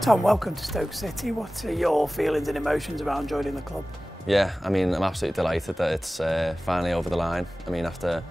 Tom, welcome to Stoke City. What are your feelings and emotions around joining the club? Yeah, I mean, I'm absolutely delighted that it's uh, finally over the line. I mean, after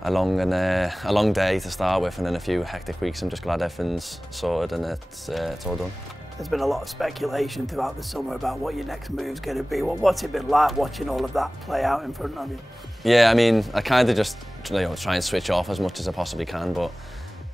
a long and uh, a long day to start with, and then a few hectic weeks, I'm just glad everything's sorted and it's uh, it's all done. There's been a lot of speculation throughout the summer about what your next move's going to be. Well, what's it been like watching all of that play out in front of you? Yeah, I mean, I kind of just you know try and switch off as much as I possibly can, but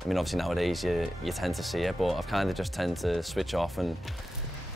I mean, obviously nowadays you you tend to see it, but I've kind of just tend to switch off and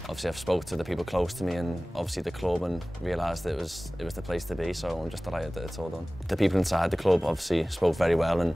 obviously I've spoke to the people close to me and obviously the club and realised it was it was the place to be so I'm just delighted that it's all done. The people inside the club obviously spoke very well and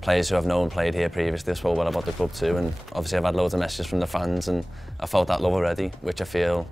players who I've known played here previously spoke well about the club too and obviously I've had loads of messages from the fans and I felt that love already which I feel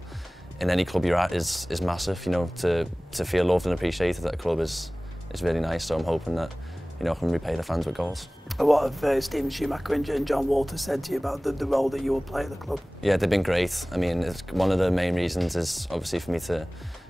in any club you're at is is massive you know to to feel loved and appreciated at a club is is really nice so I'm hoping that you know I can repay the fans with goals. What have uh, Steven Schumacher and Jon Walters said to you about the, the role that you will play at the club? Yeah, they've been great. I mean, it's, one of the main reasons is obviously for me to,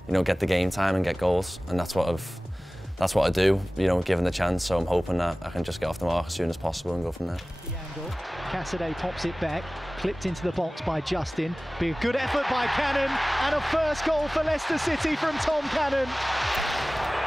you know, get the game time and get goals, and that's what I've, that's what I do. You know, given the chance. So I'm hoping that I can just get off the mark as soon as possible and go from there. The Casadei pops it back, clipped into the box by Justin. Be a good effort by Cannon, and a first goal for Leicester City from Tom Cannon.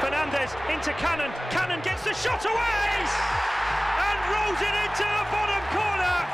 Fernandez into Cannon. Cannon gets the shot away and rolls it into the bottom corner.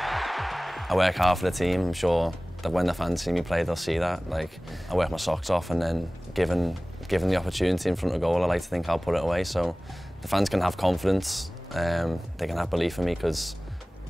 I work hard for the team. I'm sure that when the fans see me play, they'll see that. Like I work my socks off, and then given given the opportunity in front of goal, I like to think I'll put it away. So the fans can have confidence. Um, they can have belief in me because,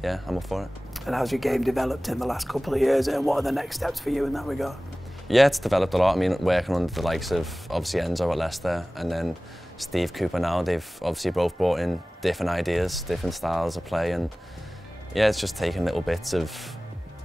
yeah, I'm up for it. And how's your game developed in the last couple of years, and what are the next steps for you in that regard? Yeah, it's developed a lot. I mean, working under the likes of obviously Enzo at Leicester, and then Steve Cooper now, they've obviously both brought in different ideas, different styles of play and yeah, it's just taking little bits of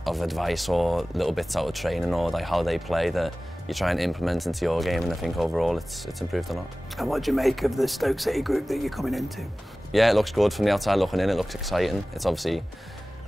of advice or little bits out of training or like how they play that you try and implement into your game and I think overall it's it's improved a lot. And what do you make of the Stoke City group that you're coming into? Yeah, it looks good from the outside looking in, it looks exciting. It's obviously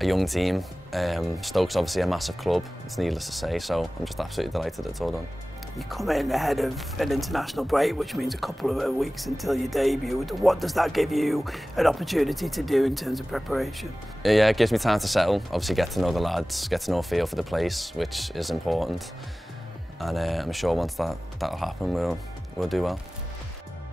a young team. Um, Stoke's obviously a massive club, it's needless to say, so I'm just absolutely delighted it's all done. You come in ahead of an international break, which means a couple of weeks until your debut. What does that give you an opportunity to do in terms of preparation? Yeah, it gives me time to settle, obviously get to know the lads, get to know a feel for the place, which is important. And uh, I'm sure once that, that'll happen, we'll, we'll do well.